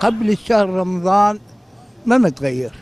قبل الشهر رمضان ما متغير.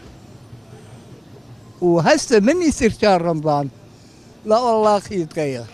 وهسه من يصير شهر رمضان؟ لا والله أخي يتغير.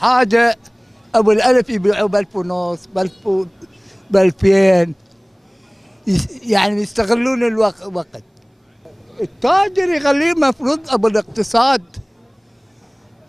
حاجة أبو الألف يبيعوا بألف ونص بألف و- بألفين يعني يستغلون الوقت. وقت التاجر يخليه مفروض أبو الاقتصاد.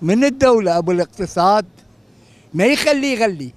من الدولة أبو الاقتصاد؟ ما يخليه يغلي.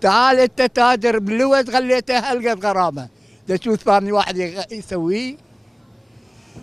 تعال انت تاجر بلوز غليته هلقد غرامة. ده شو ثاني واحد يسويه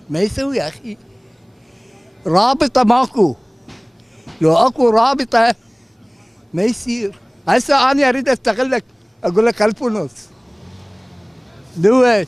ما يسوي يا أخي. رابطة ماكو. لو أكو رابطة ما يصير. هسه أنا أريد أستغلك. أقول لك ألف ونص لويش؟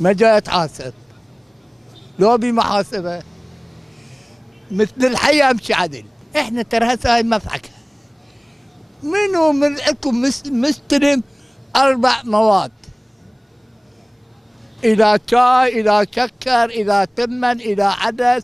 ما جاي اتحاسب لو ابي محاسبة. مثل الحي أمشي عدل. إحنا ترى هسه هاي مضحكة. منو من عندكم مس- مستلم أربع مواد؟ إلى شاي إلى شكر إلى تمن إلى عدس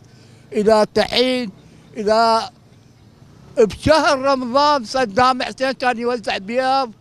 إلى طحين إلى بشهر رمضان صدام حسين كان يوزع بيض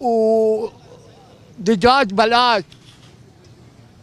ودجاج بلاش.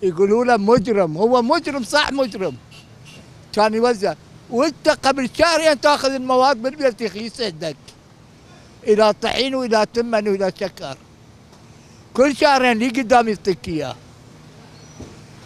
يقولوا له مجرم هو مجرم صح مجرم. كان يوزع. وانت قبل شهرين تاخذ المواد بالبيت رخيص عندك إلى طحين والى تمن والى شكر. كل شهرين لي قدام يعطيك اياه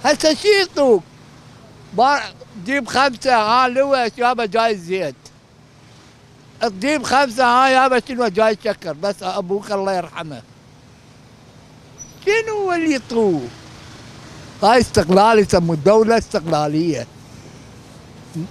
هسه شي يعطوك جيب خمسة ها لوش يابا جاي زيت. تجيب خمسة ها يابا شنو؟ جاي شكر. بس أبوك الله يرحمه. شنو اللي يعطوه هاي استقلال يسموه دولة استقلالية.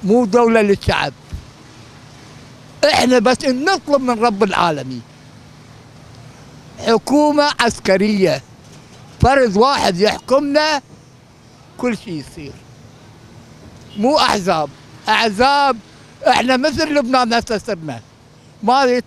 مو دولة للشعب. إحنا بس نطلب من رب العالمين. حكومة عسكرية فرد واحد يحكمنا كل شيء يصير. مو أحزاب. أحزاب إحنا مثل لبنان هسه صرنا. ما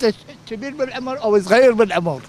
كبير بالعمر أو صغير بالعمر.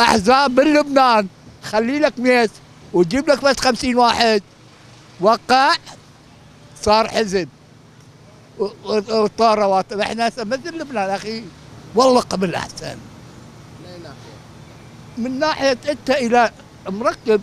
أحزاب بلبنان خلي لك ميز وتجيب لك بس خمسين واحد. وقع صار حزب. و- و- وطار رواتب إحنا هسه مثل لبنان أخي. والله قبل أحسن. من ناحية أنت إلى مركب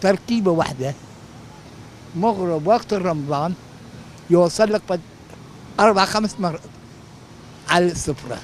تركيبة واحدة مغرب وقت رمضان يوصل لك أربع خمس مرات على السفرة.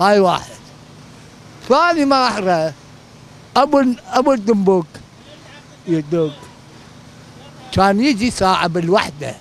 هاي واحد. ثاني مرة أبو أبو الدنبوك يدوق كان يجي ساعة بالوحدة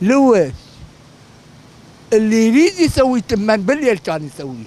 لوش اللي يريد يسوي تمن بالليل كان يسويه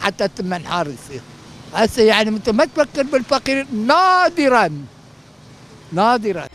حتى التمن حار يصير. هسه يعني أنت ما تفكر بالفقير نادرا. نادرا.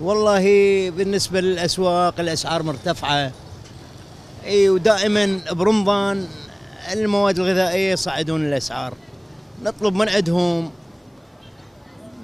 والله بالنسبة للأسواق الأسعار مرتفعة. إي ودائما برمضان المواد الغذائية يصعدون الأسعار. نطلب من عندهم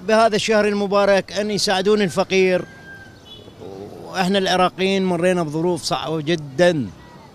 بهذا الشهر المبارك أن يساعدون الفقير. وإحنا العراقيين مرينا بظروف صعبة جدا.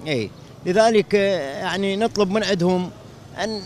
اي لذلك يعني نطلب من عندهم أن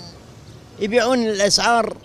يبيعون الأسعار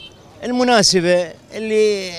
المناسبة اللي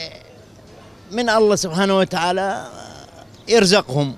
من الله سبحانه وتعالى يرزقهم.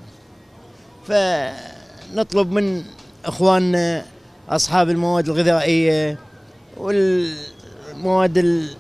فنطلب من إخواننا أصحاب المواد الغذائية والمواد ال-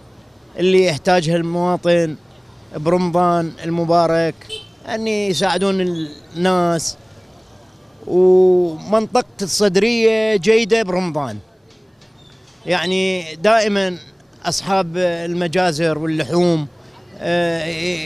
اللي يحتاجها المواطن برمضان المبارك ان يساعدون الناس. ومنطقة الصدرية جيدة برمضان. يعني دائما أصحاب المجازر واللحوم آه،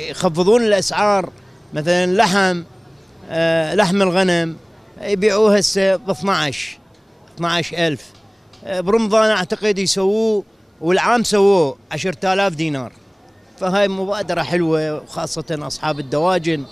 يخفضون الأسعار. مثلا لحم آه، لحم الغنم يبيعوه هسه ب 12 12000 آه، برمضان أعتقد يسووه والعام سووه 10000 دينار. فهاي مبادرة حلوة وخاصة أصحاب الدواجن.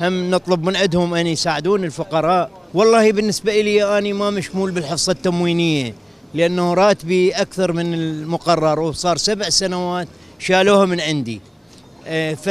هم نطلب من عندهم أن يساعدون الفقراء. والله بالنسبة لي أنا ما مشمول بالحصة التموينية لأنه راتبي أكثر من المقرر وصار سبع سنوات شالوها من عندي. آه، ف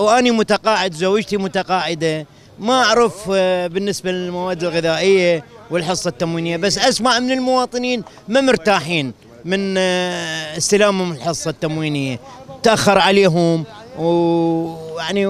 وأني متقاعد زوجتي متقاعدة. ما أعرف آه، بالنسبة للمواد الغذائية والحصة التموينية بس أسمع من المواطنين ما مرتاحين. من آه، استلامهم الحصه التموينية. تأخر عليهم ويعني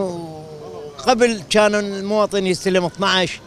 قبل كان المواطن يستلم 12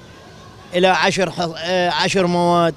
إلى 10 10 مواد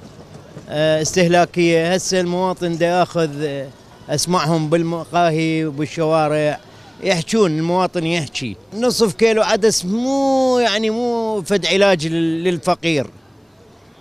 آه، استهلاكية. هسه المواطن دا يأخذ آه، أسمعهم بالمقاهي وبالشوارع. يحجون المواطن يحكي نصف كيلو عدس مو يعني مو فد علاج لل- للفقير.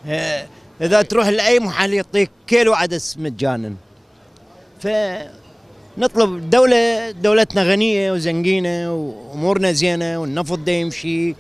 آه، إذا تروح لأي محل يعطيك كيلو عدس مجانا. فنطلب دولة دولتنا غنية وزنقينة وأمورنا زينة والنفط دا يمشي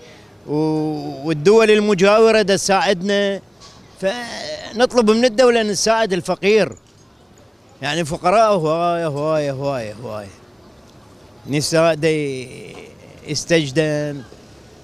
والدول المجاورة دا تساعدنا. فنطلب من الدولة أن تساعد الفقير. يعني فقراء هواية هواية هواية هواية نساء دا ي- يستجدن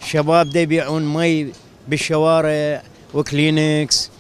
شباب دا يبيعون مي بالشوارع وكلينكس.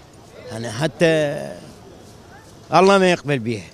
يعني حتى الله ما يقبل بيها.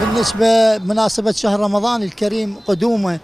بالنسبة مناسبة شهر رمضان الكريم قدومه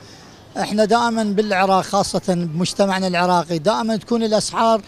إحنا دائما بالعراق خاصة بمجتمعنا العراقي دائما تكون الأسعار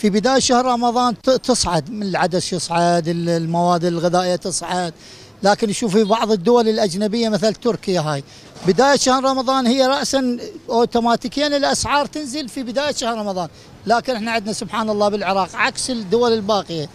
في بداية شهر رمضان تصعد من العدس يصعد ال- المواد الغذائية تصعد. لكن شوف في بعض الدول الأجنبية مثل تركيا هاي. بداية شهر رمضان هي رأسا اوتوماتيكيا الأسعار تنزل في بداية شهر رمضان. لكن إحنا عندنا سبحان الله بالعراق عكس الدول الباقية.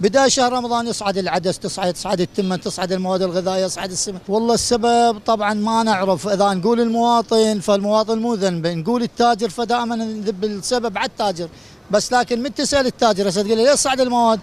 بداية شهر رمضان يصعد العدس تصعد تصعد التمن تصعد المواد الغذائية يصعد السمن والله السبب طبعا ما نعرف. إذا نقول المواطن فالمواطن مو ذنب نقول التاجر فدائما نذب السبب على التاجر. بس لكن من تسأل التاجر. هسه تقول له ليش صعد المواد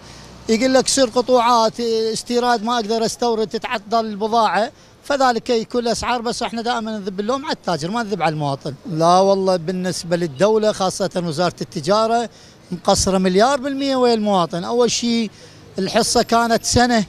يقول لك يصير قطوعات استيراد ما أقدر أستورد تتعطل البضاعة. فذلك يكون الأسعار بس إحنا دائما نذب اللوم على التاجر ما نذب على المواطن. لا والله بالنسبة للدولة خاصة وزارة التجارة مقصرة مليار بالمية ويا المواطن، أول شيء الحصة كانت سنة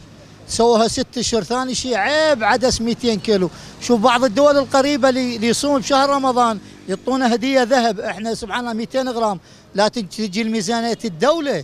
سووها ست أشهر، ثاني شيء عيب عدس 200 كيلو، شوف بعض الدول القريبة اللي يصوم بشهر رمضان يعطونا هدية ذهب، إحنا سبحان الله 200 غرام، لا تجي الميزانية الدولة.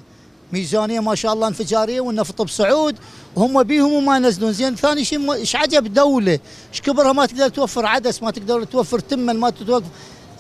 ميزانية ما شاء الله انفجارية والنفط بصعود. وهم بيهم وما ينزلون زين ثاني شيء إيش عجب دولة؟ إيش كبرها؟ ما تقدر توفر عدس ما تقدر توفر تمن ما توفر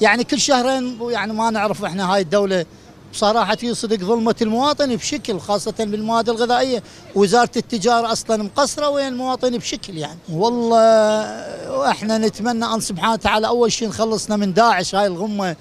يعني كل شهرين يعني ما نعرف إحنا هاي الدولة بصراحة صدق ظلمة المواطن بشكل خاصة بالمواد الغذائية. وزارة التجارة أصلا مقصرة وين المواطن بشكل يعني. والله إحنا نتمنى أن سبحانه وتعالى أول شيء نخلصنا من داعش هاي الغمة ال-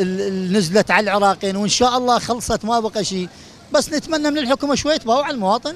ال- اللي نزلت على العراقيين وإن شاء الله خلصت ما بقى شيء بس نتمنى من الحكومة شوية تباوع على المواطن.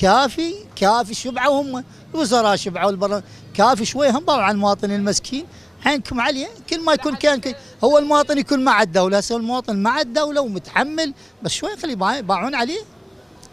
كافي كافي شبعوا هم الوزراء شبعوا البرلمان كافي شوية هم باوعوا على المواطن المسكين. عينكم عليه كل ما يكون كان هو المواطن يكون مع الدولة هسه المواطن مع الدولة ومتحمل بس شوية خلي يباع- يباعون عليه.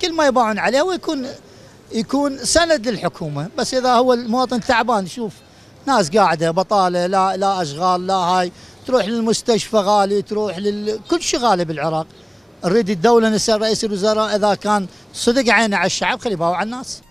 كل ما يباعون عليه هو يكون يكون سند للحكومة. بس إذا هو المواطن تعبان شوف ناس قاعدة بطالة لا لا أشغال لا هاي تروح للمستشفى غالي تروح لل كل شيء غالي بالعراق. نريد الدولة نسال رئيس الوزراء إذا كان صدق عينه على الشعب خلي يباوع على الناس.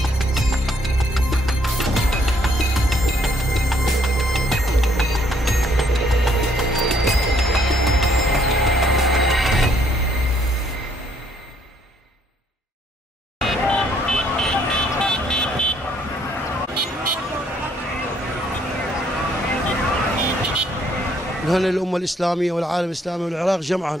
الأمة الإسلامية والعالم الإسلامي والعراق جمعا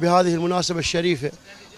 بهذه المناسبة الشريفة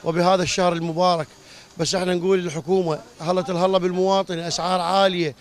وبهذا الشهر المبارك. بس إحنا نقول للحكومة هلا الهلا بالمواطن الأسعار عالية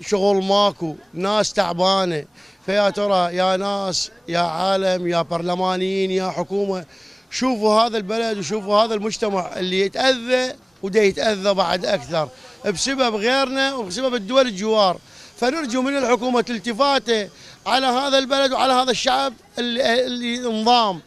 شغل ماكو ناس تعبانة. فيا ترى يا ناس يا عالم يا برلمانيين يا حكومة شوفوا هذا البلد وشوفوا هذا المجتمع اللي يتأذى وده يتأذى بعد أكثر بسبب غيرنا وبسبب الدول الجوار. فنرجو من الحكومة التفاته على هذا البلد وعلى هذا الشعب اللي, اللي نظام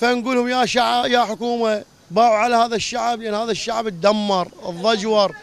فنقول لهم يا شعب يا حكومة باعوا على هذا الشعب لأن هذا الشعب تدمر الضجور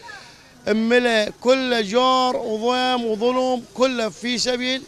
أملة كله جور وضيم وظلم كله في سبيل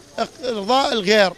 إرضاء الغير.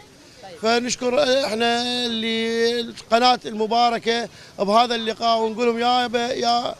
فنشكر إحنا اللي القناة المباركة بهذا اللقاء ونقول لهم يا يا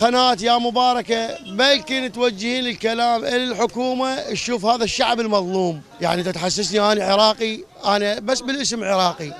قناة يا مباركة بلكن توجهين الكلام إلى الحكومة. تشوف هذا الشعب المظلوم. يعني تتحسسني أنا عراقي أنا بس بالاسم عراقي.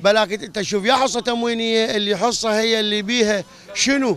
بلاك أنت تشوف يا حصة تموينية اللي حصة هي اللي بيها شنو؟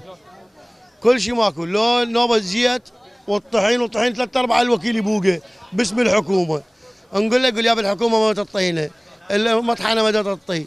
كل شيء ماكو. لو نوبة زيت والطحين والطحين ثلاثة أربعة الوكيل يبوقه باسم الحكومة. نقول له يقول يا الحكومة ما تعطينا المطحنه ما تعطي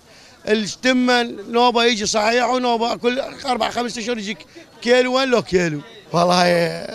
التمه نوبة يجي صحيح ونوبة كل أربع خمس أشهر يجيك كيلو وين لو كيلو والله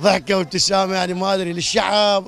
ضحكة وابتسامة يعني ما أدري للشعب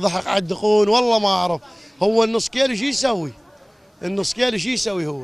ضحك على الدقون والله ما أعرف هو النص كيلو شو يسوي؟ النص كيلو شو يسوي هو؟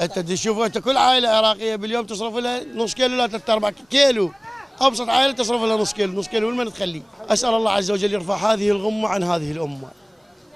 أنت تشوف أنت كل عائلة عراقية باليوم تصرف لها نص كيلو لا ثلاث أربع كيلو أبسط عائلة تصرف لها نص كيلو، نص كيلو وين تخليه؟ أسأل الله عز وجل يرفع هذه الغمة عن هذه الأمة.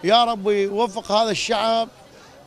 يا رب يوفق هذا الشعب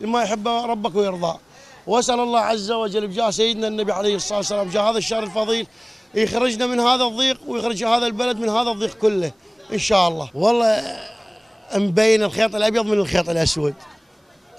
لما يحبه ربك ويرضاه. وأسأل الله عز وجل بجاه سيدنا النبي عليه الصلاة والسلام بجاه هذا الشهر الفضيل يخرجنا من هذا الضيق ويخرج هذا البلد من هذا الضيق كله إن شاء الله. والله مبين الخيط الأبيض من الخيط الأسود.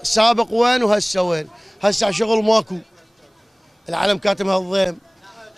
سابق وين وهسه وين؟ هسه شغل ماكو. العالم كاتم هالضيم.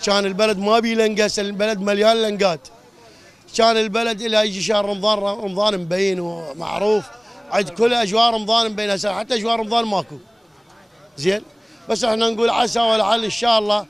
كان البلد ما بيه لنقه البلد مليان لنقات كان البلد إلى يجي شهر رمضان رمضان مبين ومعروف عند كل أجواء رمضان مبين هسه حتى أجواء رمضان ماكو. زين؟ بس إحنا نقول عسى ولعل إن شاء الله.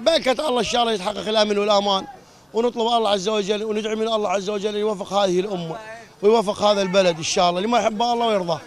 بركه الله إن شاء الله يتحقق الأمن والأمان. ونطلب الله عز وجل وندعي من الله عز وجل يوفق هذه الأمة ويوفق هذا البلد إن شاء الله لما يحبه الله ويرضاه.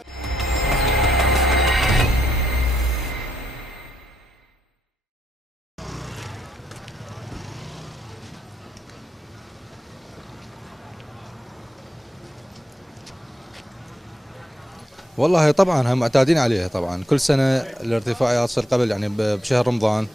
والله طبعا هم معتادين عليها طبعا. كل سنة الارتفاعات تصير قبل يعني بشهر رمضان.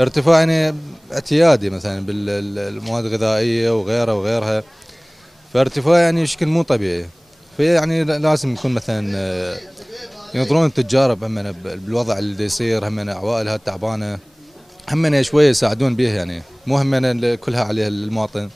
ارتفاع يعني اعتيادي مثلا بالمواد الغذائية وغيرها وغيرها. فارتفاع يعني بشكل مو طبيعي. في يعني لازم يكون مثلا آه، ينظرون التجار هم بالوضع اللي يصير هم عوائلها تعبانة. هم شوية يساعدون به يعني. مو هم كلها عليه المواطن.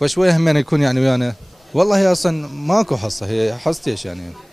فشوية هم يكون يعني ويانا. والله هي أصلا ماكو حصة. هي حصتي إيش يعني؟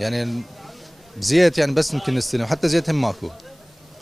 يعني زيت يعني بس يمكن نستلم حتى زيت هم ماكو.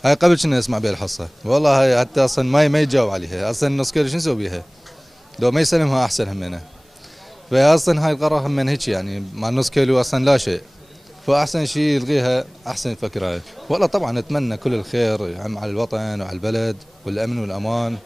هاي قبل كنا نسمع بها الحصة. والله هاي حتى أصلا ما ما يجاوب عليها. أصلا نص كيلو شو نسوي بيها؟ لو ما يسلمها أحسن همنا فهي أصلا هاي القرار همنا هيك يعني مع نص كيلو أصلا لا شيء. فأحسن شيء يلغيها أحسن فكرة. والله طبعا نتمنى كل الخير يعم على الوطن وعلى البلد والأمن والأمان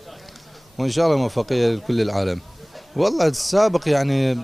وإن شاء الله موفقية لكل العالم. والله السابق يعني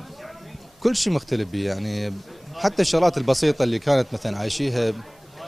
كل شيء مختلف بيه يعني. حتى الشغلات البسيطة اللي كانت مثلا عايشيها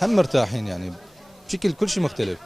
هم مرتاحين يعني بشكل كل شيء مختلف.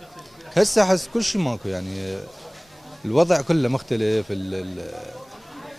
هسه أحس كل شيء ماكو يعني الوضع كله مختلف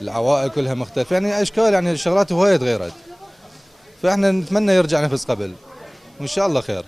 العوائل كلها مختلف يعني أشكال يعني الشغلات هواية تغيرت. فإحنا نتمنى يرجع نفس قبل. وإن شاء الله خير.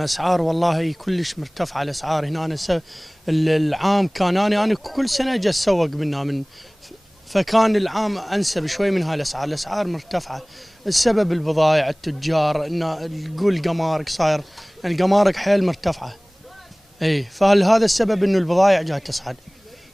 أسعار والله كلش مرتفعه الاسعار هنا أنا العام كان أنا أنا كل سنة أجي أسوق منها من فكان العام أنسب شوي من هاي الأسعار، مرتفعة، السبب البضائع التجار انه نقول القمارق صاير يعني القمارق حيل مرتفعة. إي فهذا السبب إنه البضائع جاي تصعد.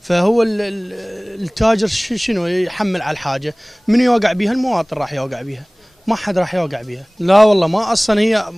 فهو التاجر شنو يحمل على الحاجة، من يوقع بها المواطن راح يوقع بها. ما حد راح يوقع بها لا والله ما أصلا هي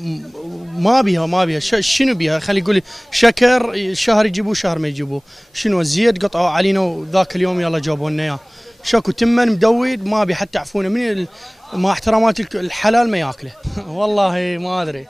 ما بيها ما بيها. شنو بيها؟ خلي يقول شكر شهر يجيبوه شهر ما يجيبوه. شنو الزيت قطعوا علينا وذاك اليوم يلا جابوا لنا إياه. شكو تمن مدوي ما بي حتى يعفونه من مع احترامات الحلال ما ياكله. والله ما أدري.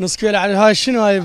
نص كيلو عدس. هاي شنو هاي؟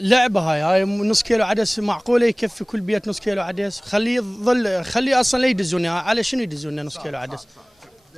لعبة هاي. هاي نص كيلو عدس معقولة يكفي كل بيت نص كيلو عدس؟ خليه يظل خليه أصلا لا يدزون على شنو يدزون نص كيلو عدس؟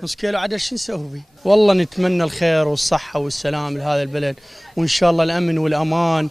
نص كيلو عدس شو نسوي؟ والله نتمنى الخير والصحة والسلام لهذا البلد وإن شاء الله الأمن والأمان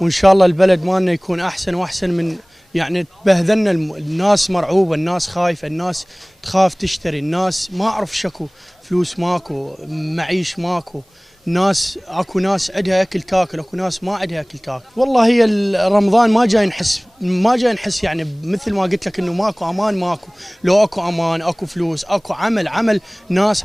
وإن شاء الله البلد مالنا يكون أحسن وأحسن من يعني تبهذلنا الناس مرعوبة الناس خايفة الناس تخاف تشتري الناس ما أعرف شكو فلوس ماكو معيش ماكو ناس اكو ناس عندها اكل تاكل اكو ناس ما عندها اكل تاكل. والله هي رمضان ما جاي نحس ما جاي نحس يعني مثل ما قلت لك إنه ماكو أمان ماكو. لو اكو أمان اكو فلوس اكو عمل عمل ناس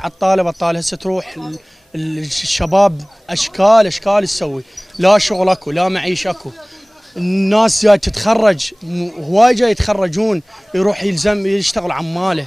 عطاله بطاله هسه تروح الشباب اشكال اشكال تسوي. لا شغل اكو لا معيش اكو. الناس جاي تتخرج هواي جاي يتخرجون يروح يلزم يشتغل عماله.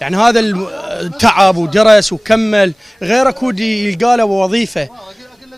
يعني هذا التعب ودرس وكمل. غير أكو يلقى له وظيفه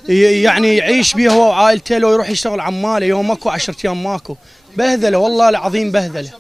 يعني يعيش بيها هو وعائلته لو يروح يشتغل عماله يوم أكو 10 أيام ماكو. بهذله والله العظيم بهذله.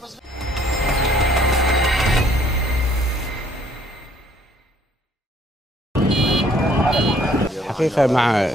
حقيقة مع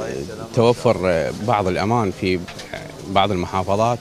توفر بعض الأمان في بعض المحافظات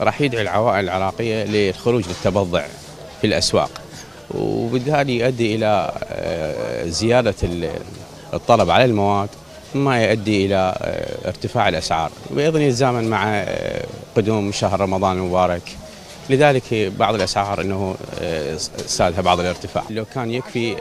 راح يدعي العوائل العراقية للخروج للتبضع في الأسواق. وبالتالي يؤدي إلى آه، زيادة ال- الطلب على المواد ما يؤدي إلى آه، ارتفاع الأسعار. وأيضا يتزامن مع آه، قدوم شهر رمضان المبارك. لذلك بعض الأسعار إنه سادها بعض الارتفاع. لو كان يكفي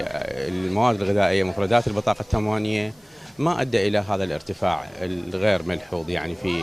المواد الغذائية مفردات البطاقة الثمانيه ما أدى إلى هذا الارتفاع الغير ملحوظ يعني في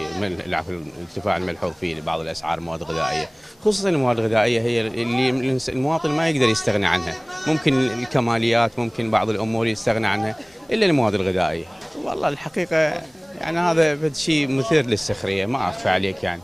الارتفاع الملحوظ في بعض الأسعار المواد الغذائيه خصوصا المواد الغذائية هي اللي المواطن ما يقدر يستغني عنها. ممكن الكماليات ممكن بعض الأمور يستغني عنها إلا المواد الغذائية. والله الحقيقة يعني هذا شيء مثير للسخرية ما أخفى عليك يعني.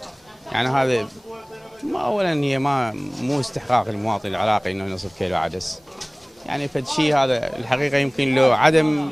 يعني هذا ما اولا هي ما مو استحقاق المواطن العراقي إنه ينصف كيلو عدس. يعني فد شيء هذا الحقيقة يمكن له عدم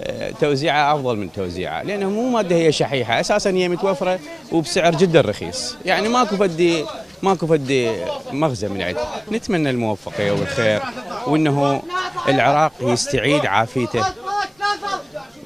آه، توزيعها أفضل من توزيعها لأنه مو مادة هي شحيحة أساسا هي متوفرة وبسعر جدا رخيص. يعني ماكو فدي ماكو فدي مغزى من عندها نتمنى الموفقيه والخير وإنه العراق يستعيد عافيته.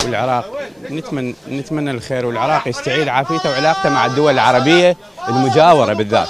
والعراق نتمنى نتمنى الخير والعراق يستعيد عافيته وعلاقته مع الدول العربية المجاورة بالذات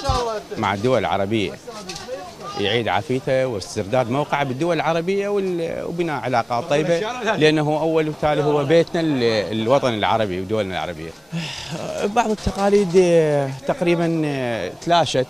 مع الدول العربية. يعيد عافيته واسترداد موقعه بالدول العربية وال- وبناء علاقات طيبة لأنه أول وتالي هو بيتنا ال- الوطن العربي ودولنا العربية. بعض التقاليد آه، تقريبا آه، تلاشت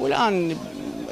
والآن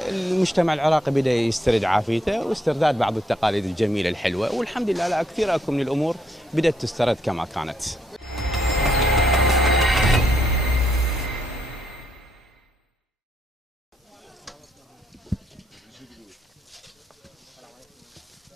المجتمع العراقي بدأ يسترد عافيته واسترداد بعض التقاليد الجميلة الحلوة والحمد لله لا كثير أكو من الأمور بدأت تسترد كما كانت.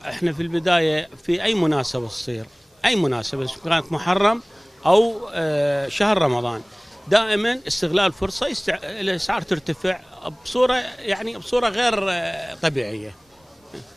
إحنا في البداية في أي مناسبة تصير؟ أي مناسبة؟ سواء كانت محرم أو آه، شهر رمضان. دائما استغلال فرصة يستع... الأسعار ترتفع بصورة يعني بصورة غير آه، طبيعية.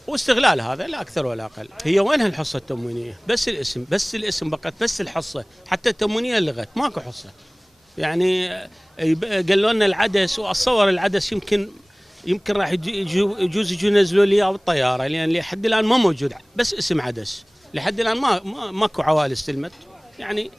واستغلال هذا لا أكثر ولا أقل. هي وينها الحصه التموينية؟ بس الاسم بس الاسم بقت بس الحصة. حتى التموينية لغت ماكو حصة. يعني آه، قالوا لنا العدس وأتصور العدس يمكن يمكن راح يجوز يجوا ينزلوا لي بالطيارة لأن لحد الآن ما موجود بس اسم عدس. لحد الآن ما ماكو عوائل استلمت يعني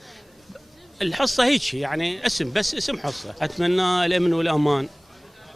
الحصة هيك يعني اسم بس اسم حصة. أتمنى الأمن والأمان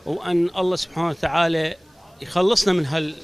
وأن الله سبحانه وتعالى يخلصنا من هال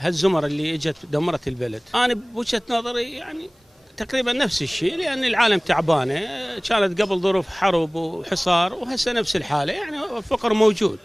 هالزمر اللي إجت دمرت البلد. أنا بوجهة نظري يعني تقريبا نفس الشيء لأن العالم تعبانة. كانت قبل ظروف حرب وحصار وهسه نفس الحالة يعني الفقر موجود.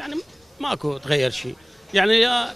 يعني ماكو تغير شيء. يعني يا-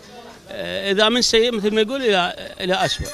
إذا من سيء مثل ما يقول إلى إلى اسوء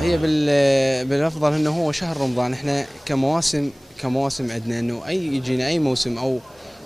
هي بال- بالأفضل إنه هو شهر رمضان. إحنا كمواسم كمواسم عندنا إنه أي يجينا أي موسم أو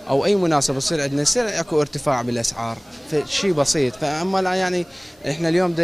أو أي مناسبة يصير عندنا يصير أكو ارتفاع بالأسعار. فشيء بسيط. فأما يعني إحنا اليوم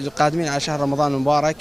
ده قادمين على شهر رمضان المبارك.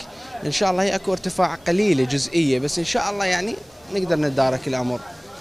إن شاء الله هي أكو ارتفاع قليله جزئية بس إن شاء الله يعني نقدر نتدارك الأمر.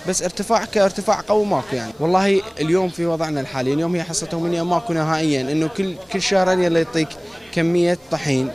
بس ارتفاع كارتفاع قوي ماكو يعني. والله اليوم في وضعنا الحالي اليوم هي حصة يوميه ماكو نهائيا إنه كل كل شهرين يلا يعطيك كمية طحين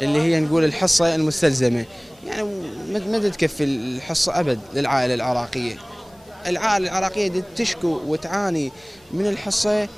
اللي هي نقول الحصة المستلزمة. يعني ما تكفي الحصة أبد للعائلة العراقية. العائلة العراقية دي تشكو وتعاني من الحصة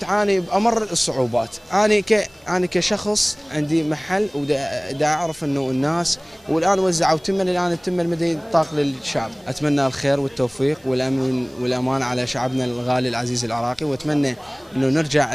تعاني بأمر الصعوبات. أنا ك أنا كشخص عندي محل ودا دا أعرف إنه الناس والآن وزعوا تمن الآن التمن مدى يطاق للشعب. أتمنى الخير والتوفيق والأمن والأمان على شعبنا الغالي العزيز العراقي وأتمنى إنه نرجع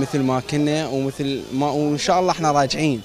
مثل ما كنا ومثل ما وإن شاء الله إحنا راجعين.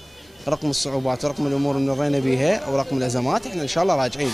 رقم الصعوبات ورقم الأمور اللي مرينا بها ورقم الأزمات إحنا إن شاء الله راجعين.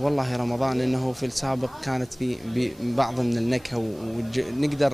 والله رمضان إنه في السابق كانت في بعض من النكهة ونقدر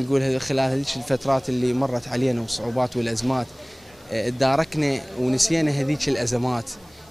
نقول خلال هذيك الفترات اللي مرت علينا والصعوبات والأزمات آه، تداركنا ونسينا هذيك الأزمات.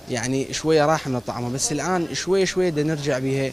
يعني شوية راح من طعمها بس الآن شوية شوية بدنا نرجع بها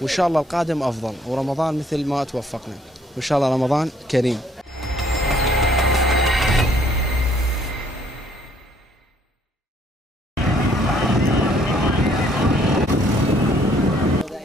وإن شاء الله القادم أفضل ورمضان مثل ما توفقنا. وإن شاء الله رمضان كريم.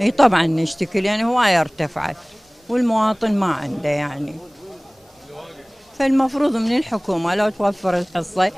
إي طبعا نشتكي لأن هوايه ارتفعت والمواطن ما عنده يعني. فالمفروض من الحكومة لو توفر الحصه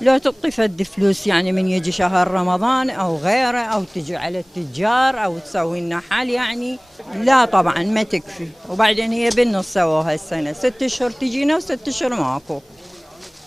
لو تعطي فد فلوس يعني من يجي شهر رمضان أو غيره أو تجي على التجار أو تسوي لنا حل يعني لا طبعا ما تكفي. وبعدين هي بالنص سووها السنة ست اشهر تجينا وست اشهر ماكو.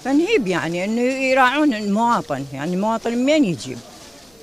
فنهيب يعني إنه يراعون المواطن. يعني المواطن منين يجيب؟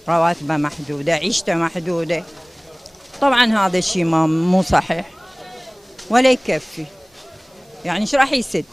رواتبه محدودة عيشته محدودة. طبعا هذا الشيء ما مو صحيح. ولا يكفي. يعني إيش راح يسد؟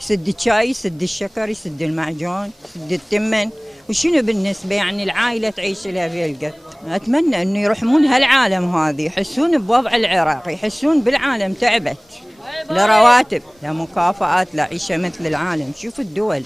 يسد الشاي يسد الشكر يسد المعجون يسد التمن. وشنو بالنسبة يعني العائلة تعيش لها في القد أتمنى أنه يرحمون هالعالم هذه يحسون بوضع العراق يحسون بالعالم تعبت. لا رواتب لا مكافآت لا عيشة مثل العالم. شوف الدول.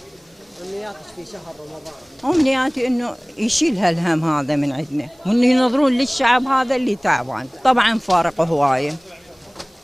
امنياتك في شهر رمضان أمنياتي أنه يشيل هالهم هذا من عندنا وأنه ينظرون للشعب هذا اللي تعبان. طبعا فارق هواية.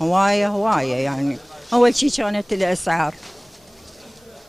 هواية هواية يعني. أول شيء كانت الأسعار.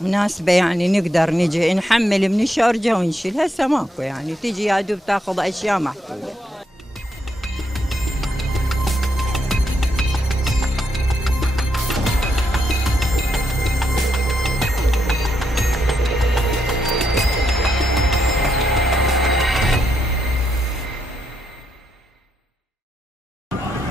مناسبة يعني نقدر نجي نحمل من الشارجة ونشيل. هسه ماكو يعني تجي يا دوب تاخذ أشياء محدودة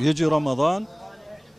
يجي رمضان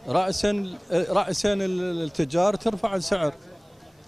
رأسا رأسا التجار ترفع السعر.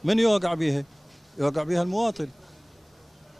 من يوقع بيها؟ يوقع بيها المواطن.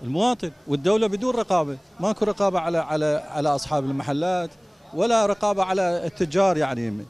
المواطن والدولة بدون رقابة. ماكو رقابة على على على أصحاب المحلات ولا رقابة على التجار يعني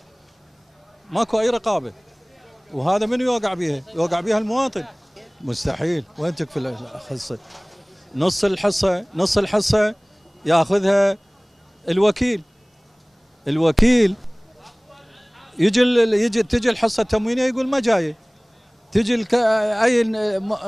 ماكو أي رقابة. وهذا من يوقع بيها؟ يوقع بيها المواطن. مستحيل. وين تكفي الحصة؟ نص الحصة نص الحصة ياخذها الوكيل. الوكيل. يجي يجي تجي الحصة التموينية يقول ما جاية تجي الك... أي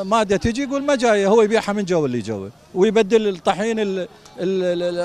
مادة تجي يقول ما جاية هو يبيعها من جو اللي جوا ويبدل الطحين ال... ال... ال...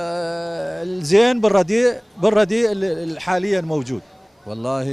الزين بالرديء بالرديء حاليا موجود. والله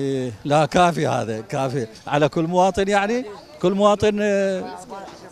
لا كافي هذا كافي. على كل مواطن يعني؟ كل مواطن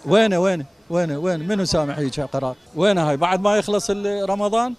وينه وينه وينه وين منو سامح هيك قرار؟ وينه هاي؟ بعد ما يخلص رمضان؟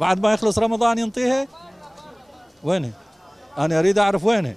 بعد ما يخلص رمضان ينطيها؟ وينها؟ أنا أريد أعرف وينها؟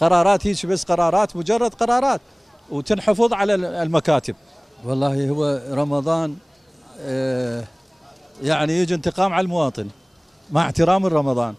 قرارات هيك بس قرارات مجرد قرارات وتنحفظ على المكاتب والله هو رمضان آه يعني يجي انتقام على المواطن مع احترام رمضان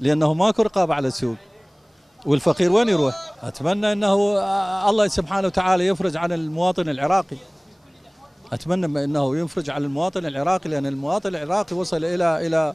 لأنه ماكو رقابة على السوق والفقير وين يروح؟ أتمنى أنه الله سبحانه وتعالى يفرج عن المواطن العراقي أتمنى أنه يفرج عن المواطن العراقي لأن المواطن العراقي وصل إلى إلى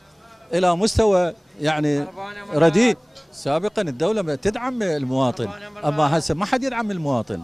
إلى مستوى يعني رديء. سابقا الدولة تدعم المواطن. أما هسه ما حد يدعم المواطن.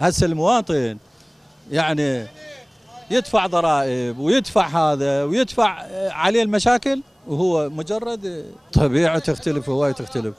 هسه المواطن يعني يدفع ضرائب ويدفع هذا ويدفع عليه المشاكل وهو مجرد طبيعة تختلف هواي تختلف.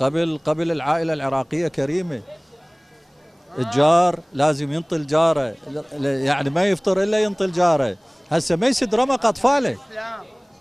قبل قبل العائلة العراقية كريمة. الجار لازم ينطل جاره. يعني ما يفطر إلا ينطل جاره. هسه ما يسد رمق أطفاله.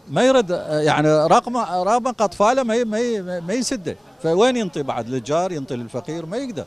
ما يرد يعني رقم رقم اطفاله ما ما ما يسده. فوين ينطي بعد؟ للجار ينطي للفقير ما يقدر.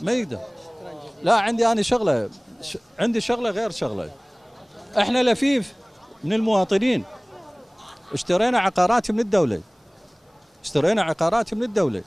ما يقدر. لا عندي أنا شغلة عندي شغلة غير شغلة. إحنا لفيف من المواطنين. اشترينا عقارات من الدولة. اشترينا عقارات من الدولة.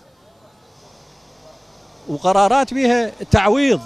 وقرارات بها تعويض.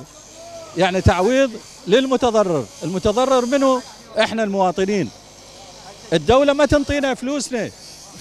يعني تعويض للمتضرر. المتضرر منه إحنا المواطنين. الدولة ما تنطينا فلوسنا.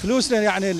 فلوسنا يعني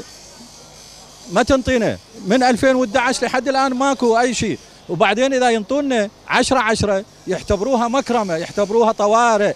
ما تنطينا. من 2011 لحد الآن ماكو أي شيء. وبعدين إذا ينطونا 10 10 يعتبروها مكرمة يعتبروها طوارئ.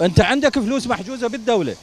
أنت عندك فلوس محجوزة بالدولة.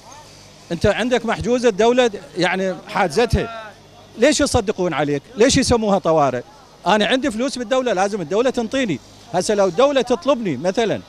أنت عندك محجوزة الدولة يعني حاجزتها ليش يصدقون عليك؟ ليش يسموها طوارئ؟ أنا عندي فلوس بالدولة لازم الدولة تنطيني. هسه لو الدولة تطلبني مثلا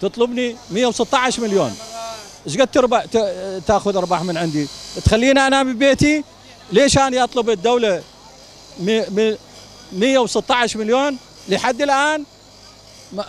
تطلبني 116 مليون. إيش قد تربح تأخذ أرباح من عندي؟ تخليني أنام ببيتي؟ ليش أنا أطلب الدولة 116 مليون؟ لحد الآن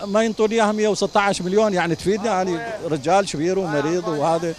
ما ينطوني إياها 116 مليون. يعني تفيدني أنا رجال شبير ومريض وهذا.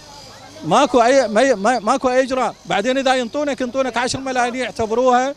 ماكو اي ما ماكو أي إجراء. بعدين إذا ينطونك ينطونك 10 ملايين يعتبروها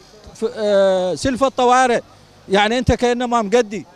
سلفه طوارئ يعني أنت كانما مقدي.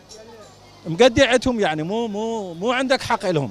مقدي عندهم يعني مو مو مو عندك حق لهم.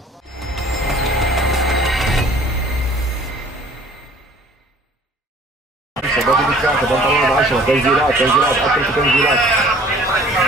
Sabah ثلاثة بنطلون ب 10 تنزيلات تنزيلات تنزيلات.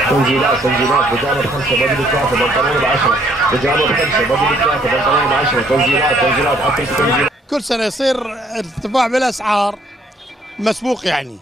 تنزيلات تنزيلات. بجامة خمسة بدل ثلاثة بنطلون ب 10 بجامة خمسة بدل ثلاثة بنطلون ب 10 تنزيلات تنزيلات تنزيلات. كل سنة يصير ارتفاع بالأسعار مسبوق يعني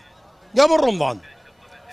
قبل رمضان.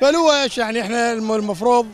فلو إيش يعني إحنا الم- المفروض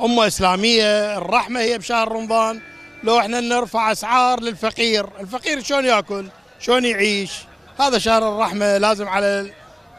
أمة إسلامية الرحمة هي بشهر رمضان. لو إحنا نرفع أسعار للفقير، الفقير شلون يأكل؟ شلون يعيش؟ هذا شهر الرحمة لازم على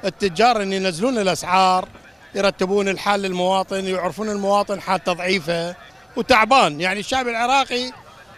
التجار إن ينزلون الأسعار يرتبون الحال للمواطن يعرفون المواطن حالته ضعيفه وتعبان. يعني الشعب العراقي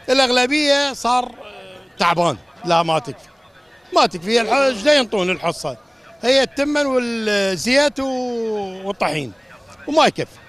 الأغلبية صار تعبان. لا ما تكفي. ما تكفي. إيش ينطون الحصه هي التمن والزيت والطحين. وما يكفي.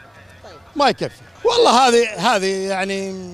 ما يكفي. والله هذه هذه يعني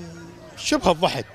شبه الضحك.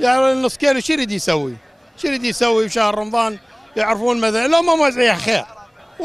يعني النص كيلو شو يريد يسوي؟ شو يريد يسوي بشهر رمضان؟ يعرفون مثلا لو ما موزعيه خير.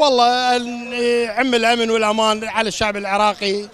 والله ال- عم الأمن والأمان على الشعب العراقي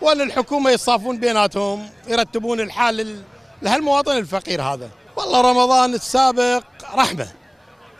وأن الحكومة يصافون بيناتهم يرتبون الحال لهالمواطن الفقير هذا. والله رمضان السابق رحمة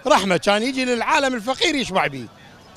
رحمة. كان يجي للعالم الفقير يشبع به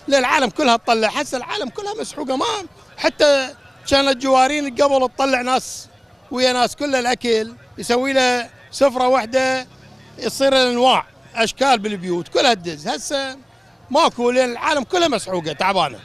للعالم كلها تطلع. حتى العالم كلها مسحوقه ما حتى كانت الجوارين قبل تطلع ناس ويا ناس كل الأكل يسوي له سفرة واحدة يصير الأنواع أشكال بالبيوت. كلها تدز. هسه ماكو لأن العالم كلها مسحوقة تعبانة.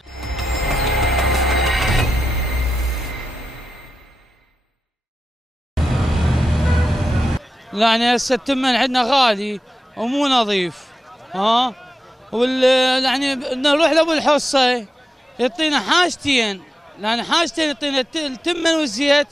يعني هسه التمن عندنا غالي ومو نظيف ها؟ وال يعني نروح لأبو الحصة يعطينا حاجتين. يعني حاجتين يعطينا الت- التمن والزيت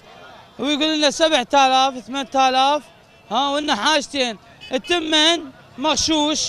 ويقول لنا 7000 8000 ها؟ ولنا حاجتين. التمن مغشوش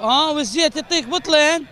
ها والزيت يعطيك بطلين.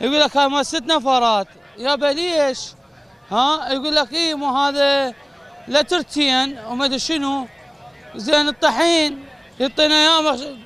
يقول لك هاي مال ست نفرات يابا ليش؟ ها يقول لك اي مو هذا لترتين وما أدري شنو. زين الطحين يعطينا إياه.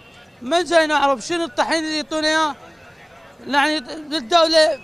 ما زين اعرف شنو الطحين اللي يعطونا إياه. يعني للدوله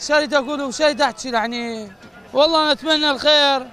شو اريد أقول وش اريد أحكي يعني والله نتمنى الخير.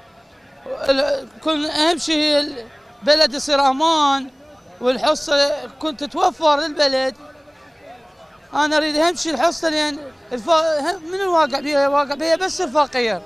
ال- كل أهم شيء البلد يصير أمان والحصة كنت تتوفر للبلد. أنا أريد اهم شيء الحصة لأن الف... من الواقع بيها واقع بيها بس الفقير.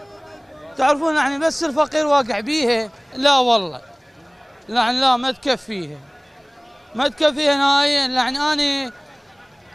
تعرفون يعني بس الفقير واقع بيها لا والله. يعني لا ما تكفيها ما تكفيها نهائيا. يعني أني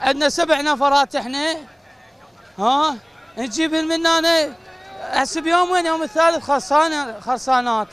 عندنا سبع نفرات إحنا. ها؟ نجيب من أنا. أحسب يومين يوم الثالث. خرصانه خرصانات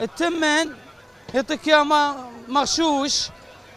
التمن يعطيك إياه مغشوش.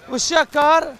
والشكر.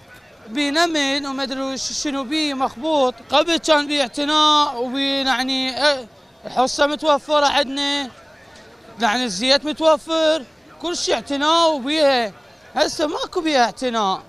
بينمل وما ادري شنو بيه مخبوط. قبل كان بيه اعتناء وبي يعني آه، الحصة متوفرة عندنا. يعني الزيت متوفر. كل شيء اعتناء وبيها هسه ماكو بيها اعتناء.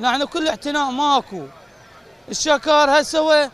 يعني كل اعتناء ماكو. الشكر هسه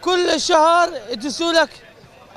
كل شهر يدسوا لك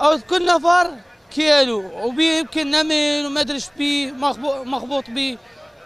أو كل نفر كيلو. وبيه يمكن نمل وما ادري إيش بيه مخبو- مخبوط بيه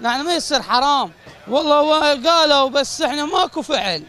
يعني ما يصير حرام. والله قالوا بس إحنا ماكو فعل.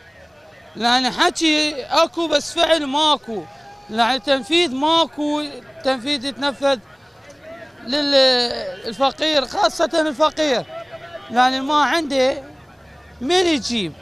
يعني حكي أكو بس فعل ماكو. يعني تنفيذ ماكو. تنفيذ يتنفذ للفقير خاصة الفقير. يعني ما عنده من يجيب.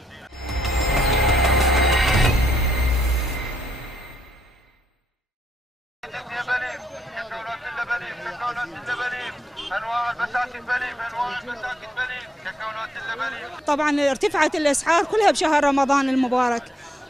طبعا ارتفعت الإسعار كلها بشهر رمضان المبارك.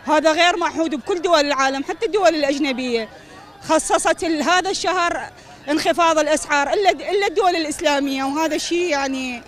هذا غير معهود بكل دول العالم حتى الدول الأجنبية. خصصت هذا الشهر انخفاض الإسعار إلا إلا الدول الإسلامية. وهذا الشيء يعني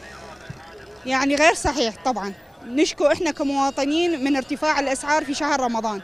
يعني غير صحيح طبعا. نشكو إحنا كمواطنين من ارتفاع الإسعار في شهر رمضان.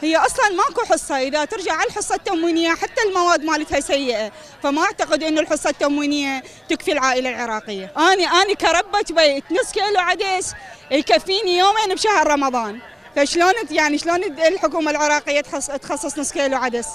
هي أصلا ماكو حصة. إذا ترجع على الحصة التموينية حتى المواد مالتها سيئة. فما أعتقد إنه الحصة التموينية تكفي العائلة العراقية. اني اني كربة بيت نص كيلو عدس يكفيني يومين بشهر رمضان. فشلون يعني شلون الحكومة العراقية تخص تخصص نص كيلو عدس؟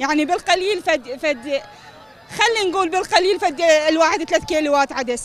يعني بالقليل فد فد خلينا نقول بالقليل فد الواحد ثلاث كيلوات عدس.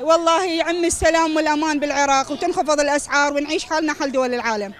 والله يعم السلام والأمان بالعراق وتنخفض الأسعار ونعيش حالنا حال دول العالم.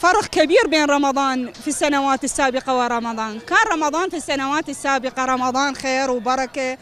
فرق كبير بين رمضان في السنوات السابقة ورمضان. كان رمضان في السنوات السابقة رمضان خير وبركة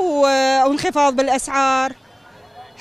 وانخفاض بالأسعار.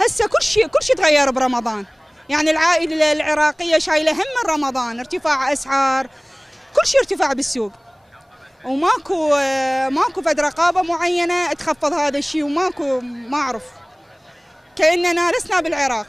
هسه كل شيء كل شيء تغير برمضان. يعني العائله العراقية شايلة هم من رمضان ارتفاع أسعار كل شيء ارتفاع بالسوق. وماكو ماكو فد رقابة معينة تخفض هذا الشيء وماكو ما أعرف. كأننا لسنا بالعراق.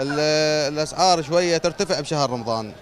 ال- الأسعار شوية ترتفع بشهر رمضان.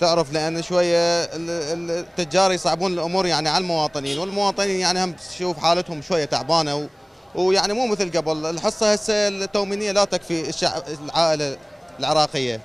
تعرف لأن شوية ال- التجار يصعبون الأمور يعني على المواطنين والمواطنين يعني هم تشوف حالتهم شوية تعبانة ويعني مو مثل قبل. الحصة هسه التومينية لا تكفي الشعب العائله العراقية.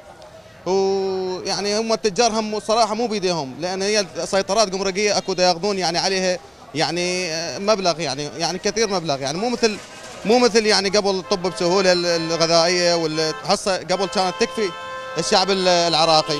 ويعني هم التجار هم صراحة مو بيديهم لأن هي سيطرات جمركيه أكو ياخذون يعني عليها يعني مبلغ يعني يعني كثير مبلغ يعني. مو مثل مو مثل يعني قبل الطب بسهولة الغذائية والحصه قبل كانت تكفي الشعب العراقي.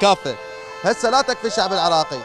كافه هسه لا تكفي الشعب العراقي.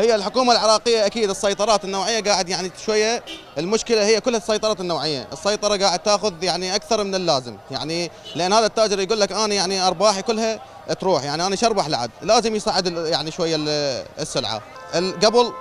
هي الحكومة العراقية أكيد السيطرات النوعية قاعد يعني شوية المشكلة هي كلها السيطرات النوعية، السيطرة قاعد تاخذ يعني أكثر من اللازم، يعني لأن هذا التاجر يقول لك أنا يعني أرباحي كلها تروح، يعني أنا شربح لعد، لازم يصعد يعني شوية ال- السلعة، ال- قبل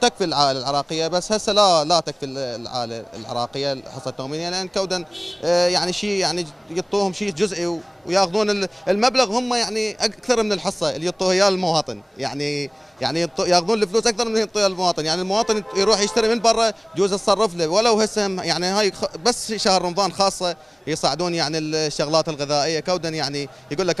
تكفي العائلة العراقية بس هسه لا لا تكفي ال- العائلة العراقية الحصه التومينيه لأن كودا آه، يعني شيء يعني يعطوهم شيء جزئي وياخذون ال- المبلغ هم يعني أكثر من الحصة اللي يعطوها إياه المواطن يعني يعني ياخذون الفلوس أكثر من المواطن. يعني المواطن يروح يشتري من برا يجوز يتصرف له. ولو هسه يعني هاي بس شهر رمضان خاصة يصعدون يعني الشغلات الغذائية. كودا يعني يقول لك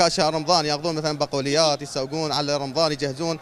ها شهر رمضان ياخذون مثلا بقوليات يسوقون على رمضان يجهزون.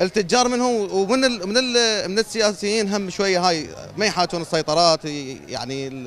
التجار منهم ومن ال من ال من السياسيين هم شوية هاي ما يحاجون السيطرات يعني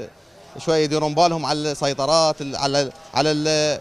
شوية يديرون بالهم على السيطرات ال- على على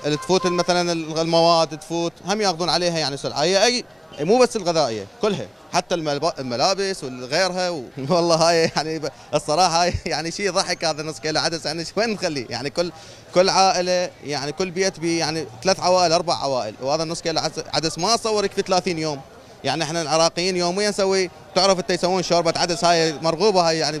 تفوت مثلا المواد تفوت. هم ياخذون عليها يعني سلعة. هي أي مو بس الغذائية كلها. حتى الملابس وغيرها و... والله هاي يعني الصراحة هاي يعني شيء ضحك هذا نص كيلو عدس يعني وين نخليه؟ يعني كل كل عائلة يعني كل بيت بي يعني ثلاث عوائل أربع عوائل وهذا النص كيلو عدس- ما اصور يكفي 30 يوم. يعني إحنا العراقيين يوميا نسوي تعرف أنت يسوون شوربة عدس هاي مرغوبة هاي يعني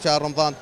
بشهر رمضان.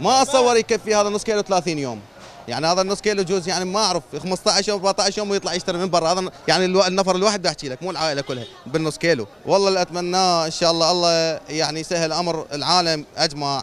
ما اتصور يكفي هذا نص كيلو 30 يوم. يعني هذا النص كيلو جوز يعني ما أعرف 15 يوم 14 يوم ويطلع يشتري من برا. هذا يعني النفر الواحد بحكي لك مو العائلة كلها بالنص كيلو. والله اللي اتمناه إن شاء الله الله يعني يسهل أمر العالم أجمع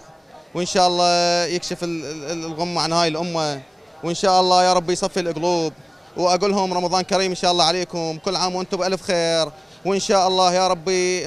وإن شاء الله يكشف ال- ال- الغمة عن هاي الأمة. وإن شاء الله يا رب يصفي القلوب. وأقول لهم رمضان كريم إن شاء الله عليكم. كل عام وأنتم بألف خير. وإن شاء الله يا ربي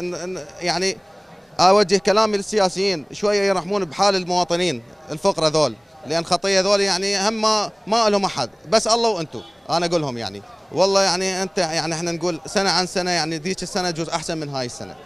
يعني أوجه كلامي للسياسيين. شوية يرحمون بحال المواطنين الفقراء ذول لأن خطية ذول يعني هم ما ما لهم أحد. بس الله وأنتم أنا أقول لهم يعني. والله يعني أنت يعني إحنا نقول سنة عن سنة يعني ذيك السنة جزء أحسن من هاي السنة.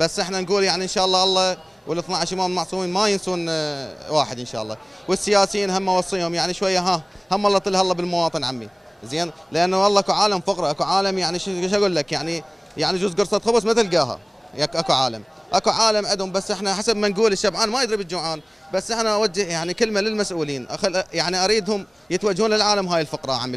بس إحنا نقول يعني إن شاء الله الله وال 12 إمام المعصومين ما ينسون آه، واحد إن شاء الله. والسياسيين هم اوصيهم يعني شوية ها هم الله تلهلا بالمواطن عمي. زين؟ لأنه والله اكو عالم فقراء أكو عالم يعني شو أقول لك؟ يعني يعني جزء قرصة خبز ما تلقاها. أكو عالم. أكو عالم عندهم بس إحنا حسب ما نقول الشبعان ما يدري بالجوعان. بس أنا اوجه يعني كلمة للمسؤولين. أخل يعني أريدهم يتوجهون للعالم هاي الفقراء عمي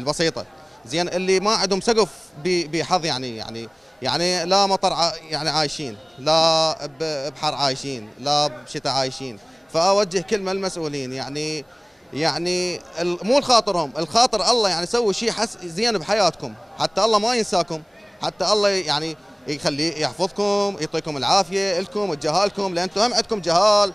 البسيطة. زين اللي ما عندهم سقف بحظ يعني يعني يعني لا مطر يعني عايشين لا بحر عايشين لا بشتاء عايشين. فأوجه كلمة للمسؤولين. يعني يعني مو الخاطرهم الخاطر الله يعني سووا شيء حس زين بحياتكم. حتى الله ما ينساكم. حتى الله يعني يخلي يحفظكم يعطيكم العافية لكم وجهالكم لأن أنتم هم عندكم جهال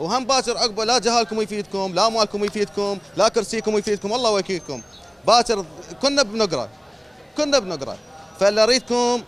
وهم باكر عقبة لا جهالكم يفيدكم لا مالكم يفيدكم لا كرسيكم يفيدكم الله وكيلكم. باكر كنا بنقرأ كنا بنقرأ فاللي اريدكم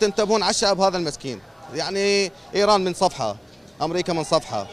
تنتبهون على الشعب هذا المسكين. يعني إيران من صفحة أمريكا من صفحة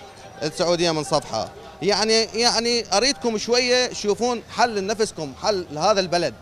السعودية من صفحة. يعني يعني أريدكم شوية تشوفون حل لنفسكم حل لهذا البلد.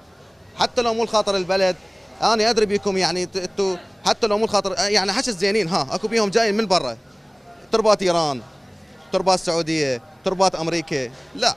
حتى لو مو الخاطر البلد أنا أدري بيكم يعني أنتم حتى لو مو الخاطر يعني حش الزينين ها أكو بيهم جايين من برا. تربات إيران تربات السعوديه تربات أمريكا. لا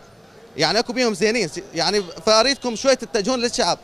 يعني أكو بيهم زينين. يعني فأريدكم شوية تتجهون للشعب.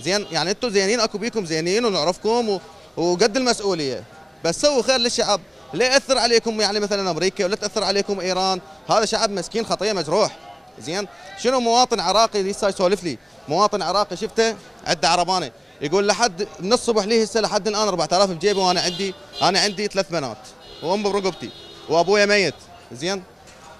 زين يعني أنتم زينين أكو بيكم زينين ونعرفكم و... وقد المسؤولية. بس سووا خير للشعب. لا يأثر عليكم يعني مثلا أمريكا ولا تأثر عليكم إيران. هذا شعب مسكين خطية مجروح. زين شنو مواطن عراقي لسه يسولف لي؟ مواطن عراقي شفته؟ عنده عربانة. يقول لحد من الصبح ليه هسه لحد الآن 4000 بجيبه وأنا عندي أنا عندي ثلاث بنات وأم برقبتي وأبويا ميت. زين؟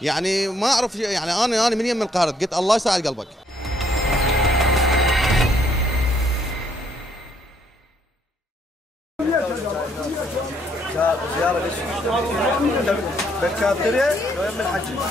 يعني ما أعرف يعني أنا أنا من يم انقهرت قلت الله يساعد قلبك.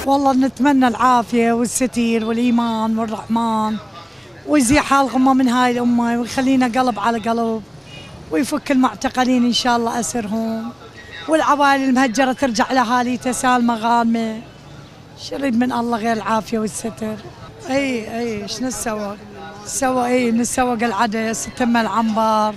والله نتمنى العافية والستير والإيمان والرحمن. ويزيح حال غمة من هاي الأمة ويخلينا قلب على قلب ويفك المعتقلين إن شاء الله أسرهم والعوائل المهجرة ترجع لأهاليها سالمة غانمة شريد من الله غير العافية والستر. أي أي إيش نسوق سوى أي نسوق العدس تم العنبر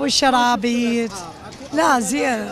والشرابيط لا زين.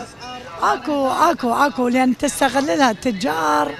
أكو أكو أكو لأن تستغلها التجار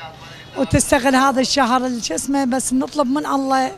وتستغل هذا الشهر شو اسمه بس نطلب من الله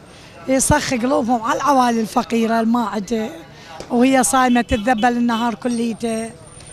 يسخ قلوبهم على العوائل الفقيرة الماعدة وهي صايمة تتذبل النهار كليته.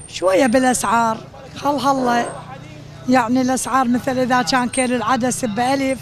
شوية بالأسعار خل هلا؟ يعني الأسعار مثل إذا كان كيلو العدس بألف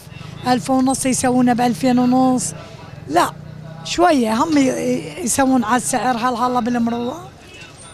ألف ونص يسوونه بألفين ونص. لا شوية هم يسوون على السعر هل هلا بالمروه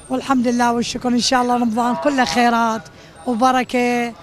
والحمد لله والشكر. إن شاء الله رمضان كله خيرات وبركة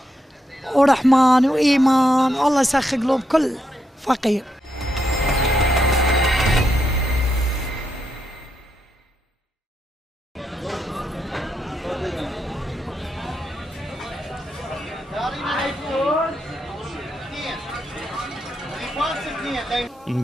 ورحمن وإيمان والله يسخ قلوب كل فقير.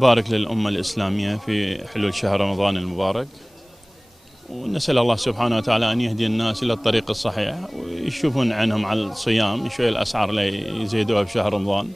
نبارك للأمة الإسلامية في حلول شهر رمضان المبارك. ونسأل الله سبحانه وتعالى أن يهدي الناس إلى الطريق الصحيح ويشوفون عنهم على الصيام شوي الأسعار اللي يزيدوها بشهر رمضان.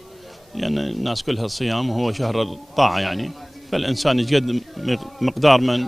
لأن الناس كلها الصيام وهو شهر الطاعة يعني. فالإنسان يقدم مقدار من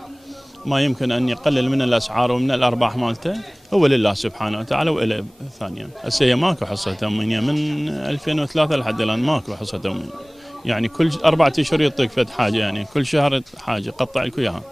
ما يمكن أن يقلل من الأسعار ومن الأرباح مالته هو لله سبحانه وتعالى وإليه ثانيا هسه هي ماكو حصة تموينية من 2003 لحد الآن ماكو حصة تموينية يعني كل أربعة أشهر يعطيك فد حاجة يعني كل شهر حاجة قطع لك إياها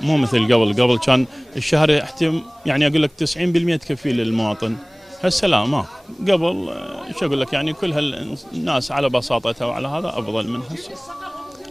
مو مثل قبل. قبل كان الشهر يحتم يعني أقول لك 90% تكفي للمواطن. هسه لا ما. قبل شو أقول لك؟ يعني كل هالناس على بساطتها وعلى هذا أفضل من هسه.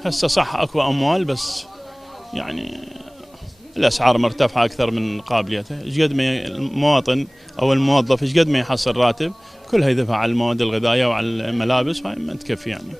هسه صح أكو أموال بس يعني الأسعار مرتفعة أكثر من قابليته، إيش قد ما المواطن أو الموظف إيش قد ما يحصل راتب كلها يدفع على المواد الغذائية وعلى الملابس هاي ما تكفي يعني.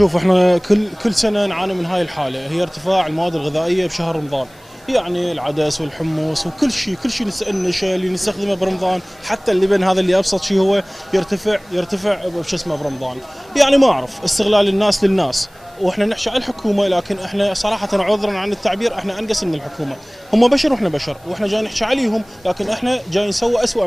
شوف إحنا كل كل سنة نعاني من هاي الحالة. هي ارتفاع المواد الغذائية بشهر رمضان. يعني العدس والحمص وكل شيء كل شيء النشا اللي نستخدمه برمضان حتى اللبن هذا اللي أبسط شيء هو يرتفع يرتفع بش اسمه برمضان. يعني ما أعرف استغلال الناس للناس. وإحنا نحشى على الحكومة لكن إحنا صراحة عذرا عن التعبير إحنا أنقص من الحكومة. هم بشر وإحنا بشر وإحنا جاي نحكي عليهم لكن إحنا جاي نسوي اسوء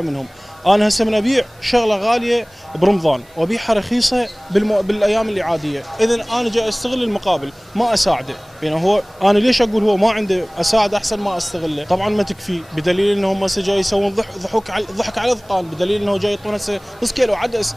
منهم. أنا هسه من ابيع شغلة غالية برمضان وابيعها رخيصة بالمو... بالأيام اللي عادية. اذا أنا جاي أستغل المقابل ما أساعده. يعني هو أنا ليش أقول هو ما عنده أساعد أحسن ما أستغله؟ طبعا ما تكفي بدليل انهم هسه جاي يسوون ضح... ضحك على ضحك على الاذقان بدليل إنه جاي يعطون هسه نص كيلو عدس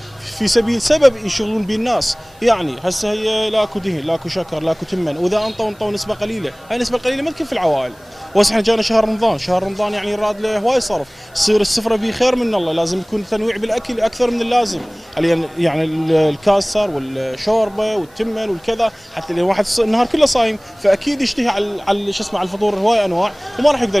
في سبيل سبب يشغلون به الناس. يعني هسه هي لا اكو دهن لا اكو شكر لا اكو تمن. وإذا أنطوا أنطوا نسبة قليلة. هاي النسبة القليله ما تكفي العوائل. وهسه إحنا جانا شهر رمضان. شهر رمضان يعني يراد له هواي صرف. تصير السفرة به خير من الله. لازم يكون تنويع بالأكل أكثر من اللازم. يعني يعني ال- الكاسر والشوربة والتمن والكذا. حتى لو واحد النهار كله صايم فأكيد يشتهي على شو اسمه على الفطور هواي أنواع وما راح يقدر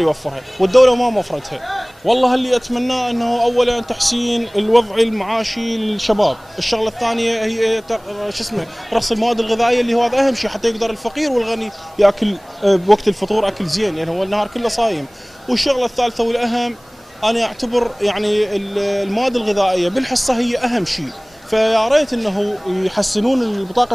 يوفرها. والدولة ما موفرتها. والله اللي اتمناه إنه اولا تحسين الوضع المعاشي للشباب، الشغلة الثانية هي شو اسمه رخص المواد الغذائية اللي هو هذا أهم شيء حتى يقدر الفقير والغني يأكل آه، بوقت الفطور أكل زين يعني هو النهار كله صايم. والشغلة الثالثة والأهم أنا أعتبر يعني ال- المواد الغذائية بالحصة هي أهم شيء. فيا ريت إنه يحسنون البطاقة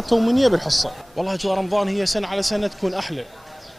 التموينية بالحصة. والله اجواء رمضان هي سنة على سنة تكون أحلى.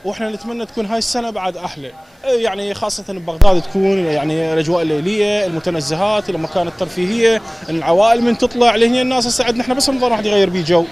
وإحنا نتمنى تكون هاي السنة بعد أحلى. يعني خاصة ببغداد تكون يعني الأجواء الليلية المتنزهات الاماكن الترفيهية العوائل من تطلع لهنا الناس هسه عندنا إحنا بس رمضان واحد يغير بيه جو.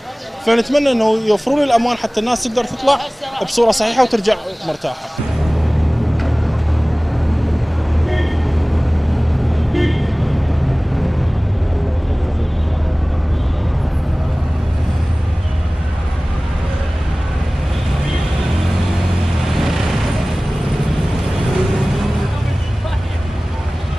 فنتمنى إنه يوفرون الأمان حتى الناس تقدر تطلع بصورة صحيحة وترجع مرتاحة.